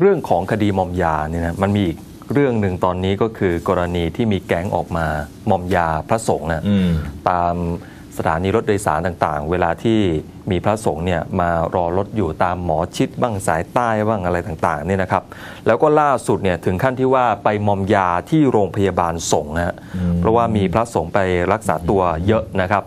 เรื่องของคดีมอมยาเนี่ยนะมันมีอีกเรื่องหนึ่งตอนนี้ก็คือกรณีที่มีแก๊งออกมามอมยาพระสงฆ์นะอืมตามสถานีรถโดยสารต่างๆ เวลาที่มีพระสงฆ์เนี่ยมารอรถอยู่ตามหมอชิดบ้างสายใต้บ้างอะไรต่างๆเนี่ยนะครับ แล้วก็ล่าสุดเนี่ยถึงขั้นที่ว่าไปมอมยาที่โรงพยาบาลสงฆ์นะฮะอืมเพราะว่ามีพระสงฆ์ไปรักษาตัวเยอะนะครับ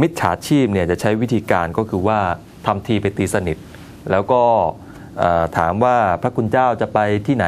มิจฉาชีพเนี่ยจะใช้วิธีการก็คือว่าทำทีไปตีสนิท แล้วก็เอ่อ ถามว่าพระคุณเจ้าจะไปที่ไหน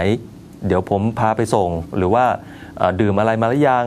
เดี๋ยวผมพาไปส่ง หรือว่าเอ่อดื่มอะไรมาหรือยัง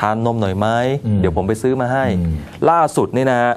ทานนมหน่อยไหมอืมเดี๋ยวผมไปซื้อมาให้อืมล่าสุดนี่นะฮะ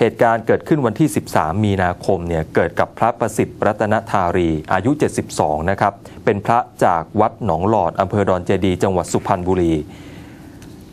เหตุการณ์เกิดขึ้นวันที่ 13 มีนาคมเนี่ยเกิดกับพระประสิทธิ์รัตนธารี อายุ 72 นะครับ เป็นพระจากวัดหนองหลอดอำเภอดอนเจดี จังหวัดสุพรรณบุรี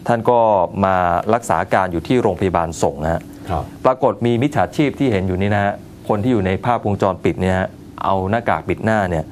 ท่านก็มารักษาการอยู่ที่โรงพยาบาลสงฆ์นะฮะครับปรากฏมีมิจฉาชีพที่เห็นอยู่นี่นะฮะ คนที่อยู่ในภาพวงจรปิดเนี่ยเอาหน้ากากปิดหน้าเนี่ย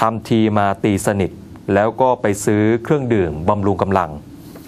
ทำทีมาตีสนิท แล้วก็ไปซื้อเครื่องดื่มบำรุงกำลัง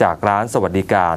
จากร้านสวัสดิการ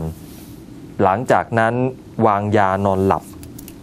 หลังจากนั้นวางยานอนหลับ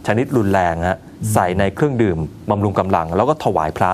ชนิดรุนแรงฮะใส่ในเครื่องดื่มบำรุงกำลัง แล้วก็ถวายพระ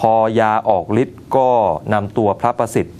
พอยาออกฤทธิ์ก็นำตัวพระประสิทธิ์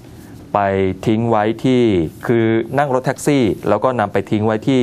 ไปทิ้งไว้ที่คือนั่งรถแท็กซี่ แล้วก็นำไปทิ้งไว้ที่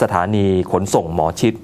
สถานีขนส่งหมอชิด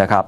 นะครับ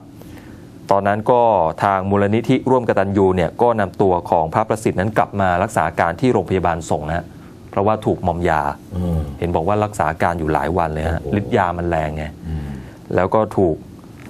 ตอนนั้นก็ทางมูลนิธิร่วมกตัญญูเนี่ยก็นำตัวของพระประสิทธิ์นั้นกลับมารักษาการที่โรงพยาบาลสงฆ์นะฮะเพราะว่าถูกมอมยาอืมเห็นบอกว่ารักษาการอยู่หลายวันเลยฮะโอ้โหฤทธิ์ยามันแรงไงอืมแล้วก็ถูก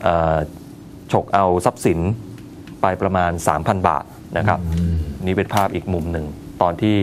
เอ่อฉกเอาทรัพย์สินไปประมาณ 3,000 บาทนะครับอืมนี่เป็นภาพอีกมุมหนึ่งตอนที่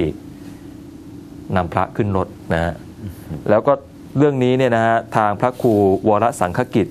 นำพระขึ้นรถนะฮะแล้วก็เรื่องนี้เนี่ยนะฮะทางพระครูวรสังฆกิจ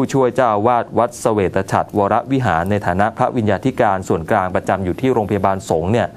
ผู้ช่วยเจ้าอาวาสวัดเสวตฉัตรวรวิหารในฐานะพระวิญญาธิการส่วนกลางประจำอยู่ที่โรงพยาบาลสงฆ์เนี่ย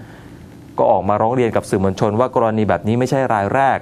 ก็ออกมาร้องเรียนกับสื่อมวลชนว่ากรณีแบบนี้ไม่ใช่รายแรก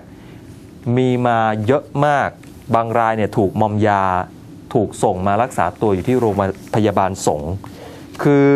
มีมาเยอะมากบางรายเนี่ยถูกมอมยาถูกส่งมารักษาตัวอยู่ที่โรงพยาบาลสงฆ์คือ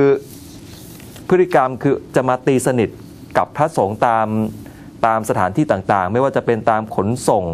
พฤติกรรมคือจะมาตีสนิทกับพระสงฆ์ตามตามสถานที่ต่างๆ ไม่ว่าจะเป็นตามขนส่ง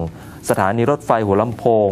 สถานีรถไฟหัวลำโพง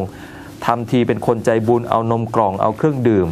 ทำทีเป็นคนใจบุญเอานมกล่องเอาเครื่องดื่ม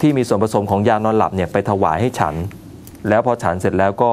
ที่มีส่วนผสมของยานอนหลับเนี่ยไปถวายให้ฉัน แล้วพอฉันเสร็จแล้วก็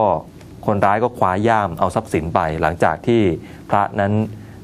คนร้ายก็คว้าย่ามเอาทรัพย์สินไป หลังจากที่พระนั้น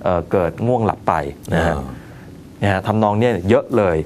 เอ่อเกิดง่วงหลับไปนะฮะอ่าเนี่ยฮะทำนองเนี่ยเยอะเลย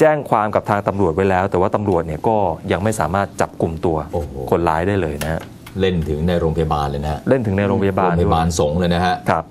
แจ้งความกับทางตำรวจไว้แล้ว แต่ว่าตำรวจเนี่ยก็ยังไม่สามารถจับกลุ่มตัวโอ้โหคนร้ายได้เลยนะฮะเล่นถึงในโรงพยาบาลเลยนะฮะเล่นถึงในโรงพยาบาลโรงพยาบาลสงฆ์เลยนะฮะครับ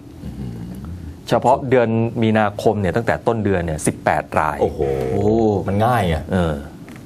เฉพาะเดือนมีนาคมเนี่ยตั้งแต่ต้นเดือนเนี่ย18 ราย โอ้โหโอ้มันง่ายไงเออ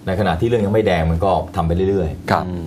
ในขณะที่เรื่องยังไม่แดงมันก็ทำไปเรื่อยครับอืม